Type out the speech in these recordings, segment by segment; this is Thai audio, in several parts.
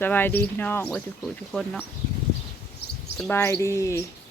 สบายดีพี่น้องโอ้ทุกคนทุกคนเนาะสบายดี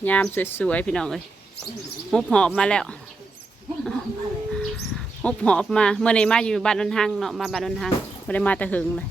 ยามสวยๆพี่น้องเอ้ยฮุบหอบมาแล้วฮุบหอบมาเมื่อในมาอยู่บ้านนนทังเนาะมาบ้านนนทังไม่ได้มาแต่หึงเลย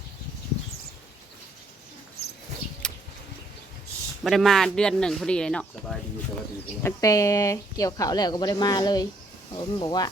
ไม่ได้มาเดือนหนึ่งพอดีเลยเนาะสบายดีสวัสดีพี่น้องตั้งแต่เกี่ยวเขาวแล้วก็ไม่ได้มาเลยผมบอกว่า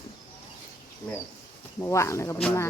แม่บ่ว่างแล้วก็ไม่ได้มา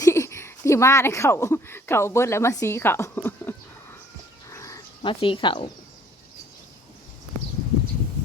ที่ ที่มาเนี่ยเขาเขาเบิดแล้วมาสีเขามาสีเขา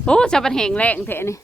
โอ้ชาวบ้านแห่งแรงแท้นี่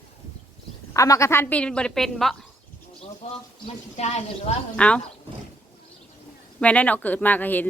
เอามากระทานปีนเป็นบริเป็นบ่มันสิได้เลยหรือว่าเอาแม่ได้เนาะเกิดมาก็เห็น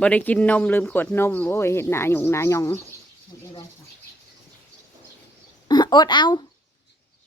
บ่ได้กินนมลืมขวดนมโอ้ยเห็นหนาหยงหนาหยองอดเอา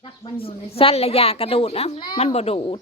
รักมันอยู่ในสั้นระยะกระดูดนะมันบ่ดูด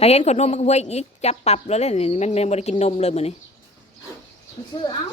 ถ้าเห็นขวดนมมันก็ห้วยอีกจับปรับแล้วเลยนี่มันมันบ่ได้กินนมเลยมื้อนี้ซื้อเอา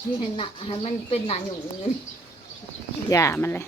ที่เห็นหนาให้มันเป็นหนาหยุ่งเงินอย่ามันเลย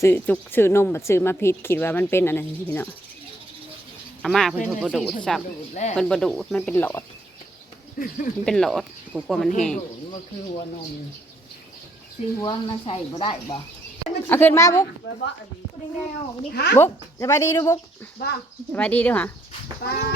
ซื้อจุกซื้อนมบัดซื้อมาพิษคิดว่ามันเป็นอันนั้นพี่เนาะอาม่าเพิ่นเพิ่นบ่ดูดซ้ำเพิ่นบ่ดูดมันเป็นหลอด มันเป็นหลอดกูกลัวมันแห้งมันคือหัวนม ซื้อหัวมันใส่บ่ได้บ่เอาขึ้นมาบุ๊กบุ๊กสบายดีดูบุ๊กสบายดีเด้วยค่ะ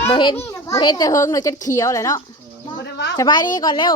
บ่เห็นบ่เห็นแต่เฮิงเลยจนเขียวเลยเนาะสบายดีก่อนเร็ว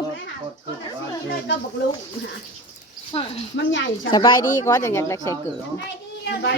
มันใหญ่สบายดีก่อนจังอยากได้ใส่เกลือ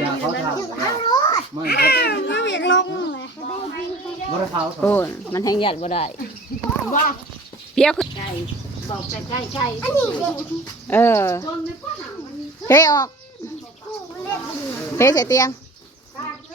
อยากเขาทำไม่ไม่อยากลงเลยบ่ได้เขาโอ้ยมันแห้งยัดบ่ได้เพียวขึ้นใช่ บอกใกล้ใกล้ใกล้เออเทออกเทใส่เตียง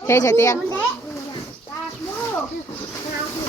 เทใส่เตียงเละตาดูเอามื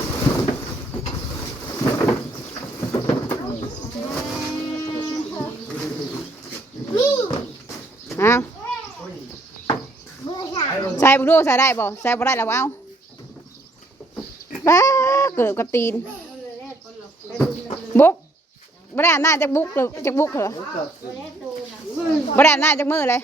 อสามใส่บุดูใส่ได้บ่ใส่บ่ได้แล้วเอาบ้าเกิดกับตีนบุก บ่ได้อาบน้าจากบุกเลยจากบุกเหรอบ่ได้อาบน้าจากมือเลย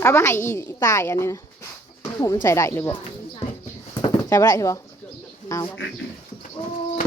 เอามาให้อีอีตายอันนี้นะผมนใส่ได้หรือบ่ใส่บ่ได้ใช่บ่เอา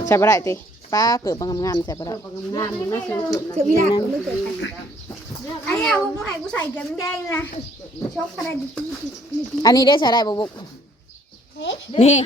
ใส่บ่ได้ติป้าเกิดมางามๆใส่บ่ได้งามมันไม่ซื้อถุงเกือบมีหนักไม่เกิดอันนี้ผมก็ให้กูใส่เกือบแดงนะชกอะไรดีดีดีอันนี้ได้ใส่ได้บ่บุกเฮ้ยนี่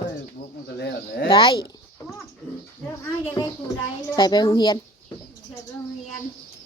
เอ้ยบุกมันก็แล้วแหละได้ เรื่องอ้าวอยากได้กูได้เลยใส่ไปโรงเรียนใส่ไปโรงเรียน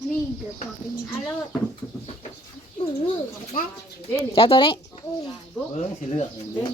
นี่เกือบต่อปีฮัลโหลอือได้เจ้าตัวนี้เบิ่งสิเลือกนี่เด้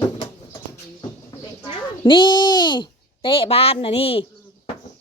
นี่ เตะบ้านนะนี่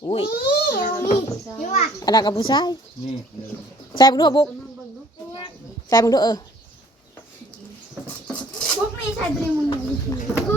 อุ้ยนี่นี่นี่ว่าอันนั้นกับผู้ชายนี่เด้อใส่มึงด้วยบุกใส่มึงด้วยเออพวกนี้ใส่ตัวมึงกู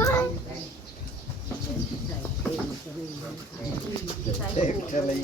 เด็กจะเลย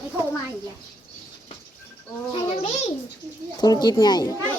ให้โทรมาอีกเลยใส่ยังดีธุรกิจใหญ่ใส่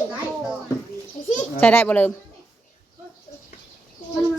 ไอ้สิใส่ได้บ่เริ่ม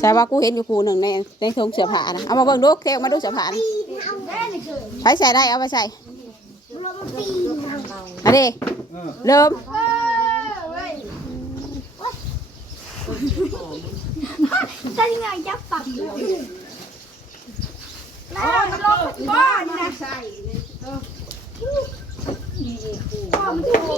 ใส่ว่ากูเห็นอยู่คูหนึ่งในในทงเสื้อผ้านะเอามาเบิ่งดูเทออกมาดูเสื้อผ้านะปีนเอาได้เลยเกิดใช้ใส่ได้เอาไปใส่ลมปีนเอาอันนี้เริ่มจะยังไงจะปัก แล้วมันลงบ้านนะใส่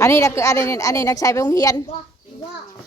อันนี้นะคืออันนี้อันนี้นักใช้ไปโรงเรียน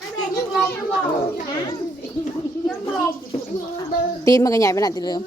อันนี้ยังลงอยู่บ่ยังลงเดินตีนมันก็ใหญ่ไปหน่อยตีเริ่ม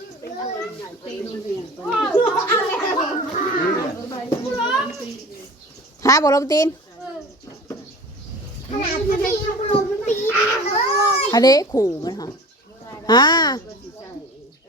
หาบ่ลมตีนขนาดมันตียังลงมันตีเลยอันนี้ขู่มันค่ะอ่า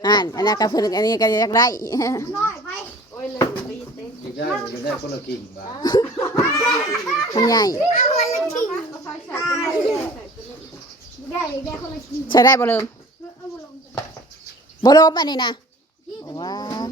อ่านอันนั้นก็เพิ่นอันนี้ก็อยากได้น้อยไปอยากได้อยากได้คนละกิ่งบ่ามันใหญ่เอาคนละทีตายเลยได้ได้คนละทีใช้ได้บ่เริ่มเอาลงบ่ลมอันนี้นะว้าว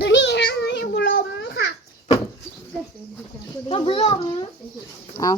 ตัวนี้ฮะมันยังบุลมค่ะมันบุลมเอา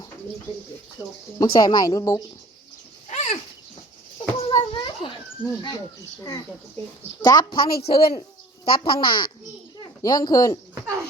มึงใส่ใหม่ดูบุ๊ก จะบุลมนะจับทางนี้ขึ้นจับทางหน้าเยื่องขึ้นเออ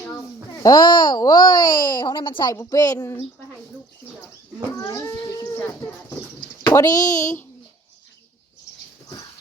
เออโว้ยของนี้มันใส่บุเป็นไปให้ลูกเสือมึงเลยสิใส่ได้พอดี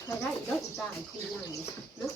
ใส่ได้ก็ตายคุณใหญ่เนาะ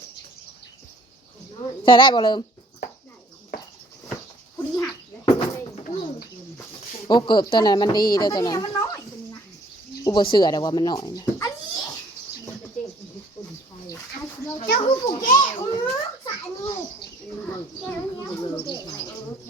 น้อยใส่ได้บ่เริ่มผู้ดีหักเลยอืมโอ้เกือบตัวนั้นมันดีอัเด้อนตัวนี้นั้นมันน้อยเป็นนะอุบเสือแต่ว่ามันน้อย นะอันนี้เจ้าคือผู้แก่อือสายนี่แก้วเนี่ยผู้แก่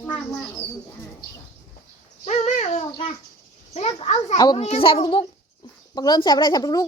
มากมากมากมากเลยกันแล้วก็เอาใส่เอาใส่บุกบุกบักเริ่มใส่บ่ได้ใส่บุกบุก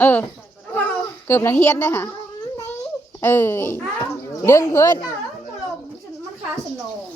เออเกือบนักเฮียนได้อค่ะเอ้ยดึงขึ้นมันคาสนอง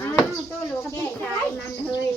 อ้าวตัวโลแก่ชายมันเฮ้ย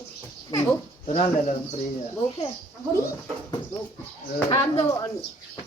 ตัวนั้นเลยเลยปรีเนี่ยบุกพอดีเออถามดูอัน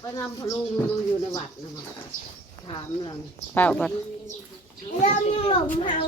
ไปนำพะลุงดูอยู่ในวัดนะบ่ถามหลังเปล่าก่อนเริ่มหลงเฮา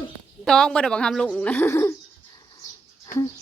ต้องบ่ได้บังคับลุงนะ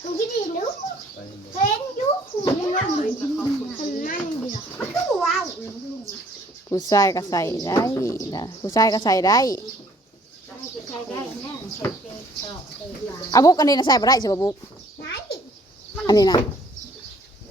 คุณคิดดีนึกไปเลยเห็นยุคคุณนั่งคนนั่งดีหรอมันก็ว้าวเลยมันก็ลงมาผู้ชายก็ใส่ได้นะผู้ชายก็ใส่ได้ใครได้แน่ใส่เกสต่อเกลาเอาบุกอันนี้นะใส่บ่ได้ใช่บ่บุกไหน อันนี้นะ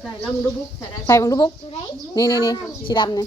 ใส่ลองดูบุกใส่ได้ใส่เบังดูบุกตัวไหนนี่นี่นี่สีดำนี่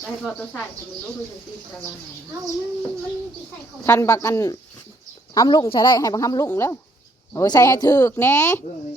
ใส่พอตัวใส่ใส่มันรู้มันเป็นตีสบายเอามันมันใส่ของคันบักอันห้ำลุงใส่ได้ให้บักห้ำลุงแล้วโอ้ยใส่ให้ถึกแน่เรื่องนี้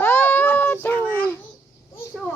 เออป้าจ้าชัว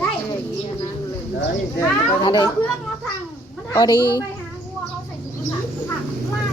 ได้แค่เดียวนั้นเลยได้เด็กเอาก็ได้เพื่อนมาทางมันไปหาวัวเขาใส่ถุงผักผักไม่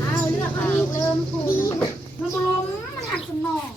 เอาเลือกอันนี้เริ่มผูก มันบล้มมันหักสมอง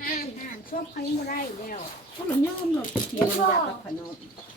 ห่านห่านชอบใครก็ได้แล้วก็มันยืมหรอกที่มันอยากกับขนม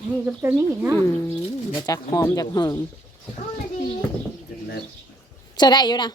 นี่กับตัวนี้อืเนาะมเดี๋ยวจักหอมจักเหิมเอาเลยดีเน็ตใส่ได้อยู่นะ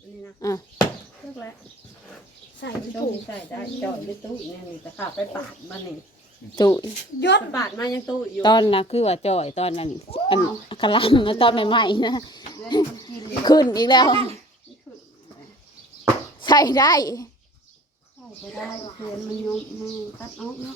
อันนี้นะอะเลือกแล้วใส่ต้ถุองงใส่ได้จอดในตู้เนี่ยนี่จะขับไปปาดมันนี่ตุยศปาดมายังตู้อยู่ตอนนะคือว่าจ่อยตอนนั้นอันกระลำนะตอนใหม่ๆนะขึ้นอีกแล้ว ใส่ได้ใส่ไปได้เพื่อนมันยมมันตัดออกเนาะ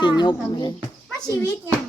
สียบเลยมาชีวิตยัง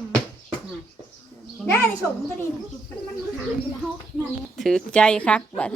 ได้ในชมก็ดีมันมันหาแล้วนั่นถือใจคักบัด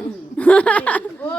โอ้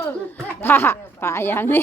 ผ้าป่าอย่างนี้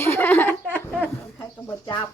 ใครก็บ่จับ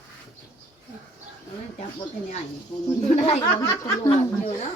จับบทใหญ่กูมันได้มันก็ลงอยู่เนาะ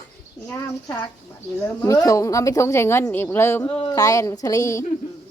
งามคักบัดนี้เริ่มมีถุงเอาไปถุงใส่เงินอีกเริ่มขายอันสลีแม่ได้เลยค่ะเลี้ยงเราเพิ่มเอาโลแล้วตัวเขาจะบ่มีโอ้ยบ่มีบัดนั้นเอาให้โลดโอ้ยได้ก็เอาให้พระเจ้าสินก็ได้สอ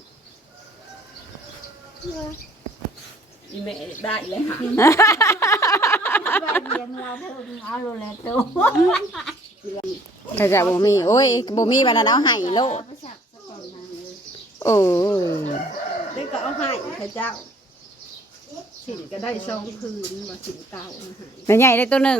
งคืนมาสินเก่าเอาให้แล้วใหญ่ได้ตัวหนึ่ง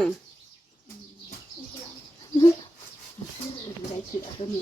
ได้เสือตัวนี้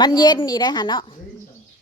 มันเย็นอีได้หันเนาะ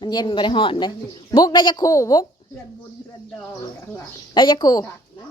มันเย็นบ่ได้ฮ้อนเด้บุกได้จะคู่บุกเพื่อนบุญเพื่อนดองก็ว่าได้จะคู่จักนะ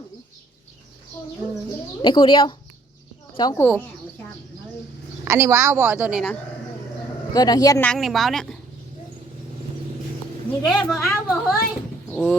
ได้คู่เดียวสองคู่ แม่มาช้ำเลยอันนี้ว้าวบ่ตัวนี้นะเกิดเอาเฮียนหนังนี่ว้าวเนี่ยนี่เด้บ่เอาบ่เฮ้ยโอ้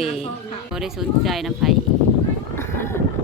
ยบ่ได้สนใจน้ำไผอีก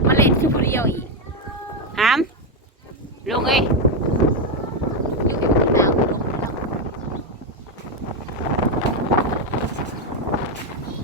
มาเล่นคือผู้เดียวอีกหามลงเอ้ยอยู่ให้มันหนาวลง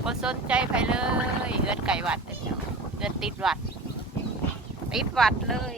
บ่ สนใจไผเลยเอิ้นไก่วัดเด้อเจ้าเอิ้นติดวัด ติดวัดเลย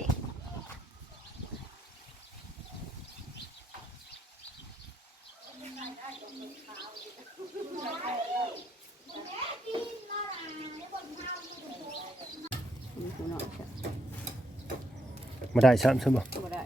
มาได้ซ้ำใช่บ่บ่ได้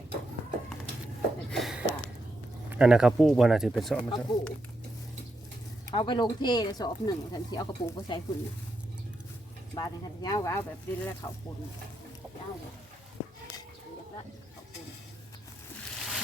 อันนั้นครับปู่บ่น่าสิเป็นสอบมันกระซะปุก เอาไปลงเทเลยสอบหนึ่งทันทีเอากระปุกไปใส่ฝุ่นบาทในทันทีเอาเอาแบบนี้แล้วเขาฝุ่นเอาเรียบร้อยเขาฝุ่น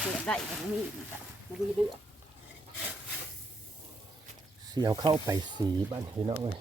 เสียได้แบบนี้อีกอะมันดีเดือดสิเอาเข้าไปสีบ้านพี่น้องเอ้ย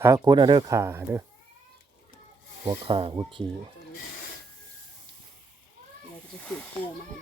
ขาคุณเอาเด้อขาเด้อหัวขาหัวขี้เดี๋ยวจะสืบปูมาให้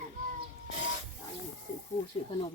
มันเอาอย่างสืบปูสืบขนม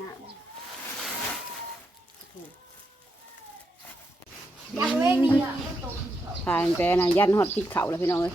น้ำโอ้โหอยากเล่นนี่อะทานแต่นะยันฮอดกินข้าวแล้วพี่น้องเอ้ย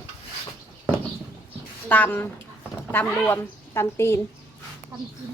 ตำตำรวมตำตีน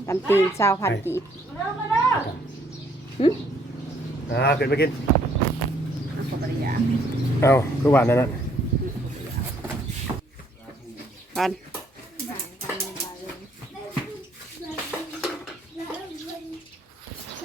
ตำตีนชาวพันกีบหึอ่าเกิดไปกินอะขอบริยาเอาคือหวานนั่นน่ะพัน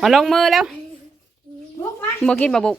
มาลงมือแล้วลุกมาบ่กินบะบุก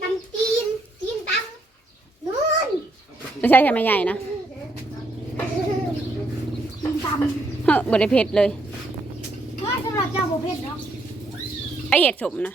ทำตีนตีนตั้งนู่นไม่ใช่ใช่ไหมใหญ่นะตีนตั้งเฮ้ยบ่ได้เผ็ดเลยเฮ้ยสำหรับเจ้าโบเพชรเนาะไอเห็ดสมนะ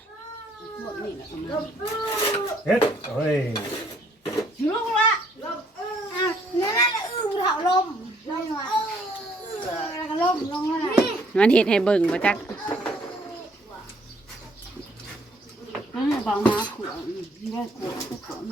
เฮ็ดเฮ้ยลุกละอะนั่นนั่นอึ้งเถาลมลมมาแล้วก็ลมลงมามันเห็ดให้เบิ่งมาจัก บางมาขวดแม่ขวดก็ขวด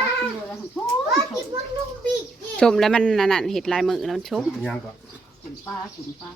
ตักเลยแล้วโอ้ยที่มันลุงบิ๊กชมแล้วมันนั่นๆเห็ดลายมือแล้วมันชมยังก่อนขุนปลาขุนปลา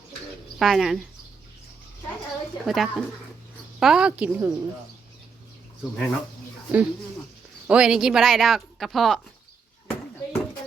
ป้าอย่างนั้นมาจักนะป้ากินหึงสุ่มแห้งเนาะอืมโอ้ยอันนี้กินมาได้แล้วกระเพาะ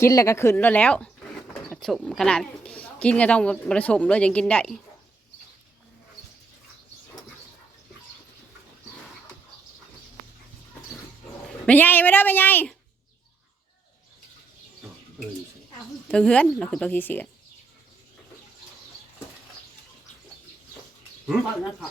กินแล้วก็ขึ้นแล้วแล้วผสมขนาด กินก็ต้องผสมเลยยังกินได้ ไม่ใหญ่ไม่ได้ไม่ใหญ่เออถึงเฮือนเราคือตัวขี้เสือข้าวแล้วเขา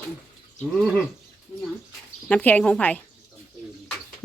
อือหือหยังน้ำแข็งของไผ่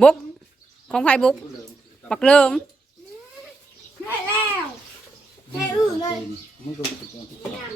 บุกของไผ่บุกปักเริ่มได้แล้วได้อึ้งเลยมันก็เป็นการ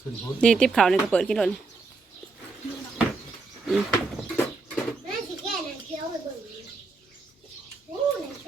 ขึ้นพุ่นนี่ติ๊บเขาเนี่ยก็เปิดกินเลย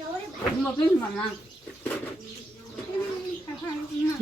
ไหนเคี้ยวได้แบบ มาขึ้นมานั่ง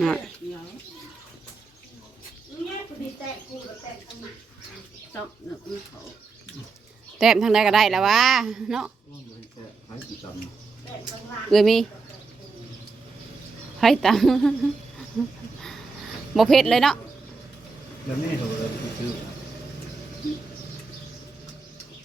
น่ะ เดี๋ยว เนี่ยกูดีแต่กูแต่ข้างหน้า ต้องเนื้อเขา แต้มทางใดก็ได้แล้ววะเนาะ หายกี่ตำ เอ้ยมีไผ่ตัง บ่เผ็ดเลยเนาะ แล้วนี่เราเราซื้อ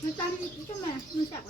มันจำจะมามันจับ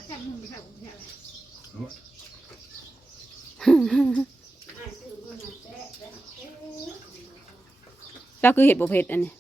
เราคือเห็ดบ่เผ็ดอันนี้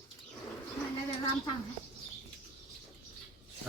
มันได้แต่รามสั่งให้ไป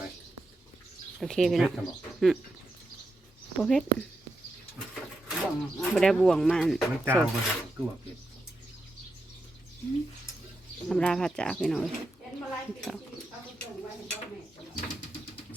โอเคเฮ็พี่น้อดงทำบอกบ่เผ็ดบ้องบ่ได้บ่วงมันมันจางบ่ได้คือว่าเผ็ดธรรมดาผัดจากพี่น้องเอ้ย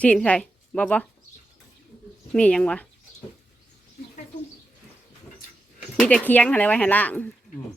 สินใส่บ่บ่มีหยังวะ มีแต่เคียงอะไรไว้ให้ล่างอืม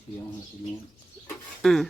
เสียงเสียงอ่า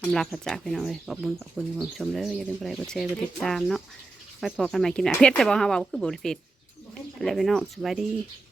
อำลาพระจากพี่น้องเลยขอบคุณขอบคุณที่ผมชมเลยอย่าลืมกดไลค์กดแชร์กดติดตามเนาะไว้พอกันใหม่กินอะเพชรจะบอกฮาว่าคือบุญเพชรแล้วพี่น้องสบายดีเ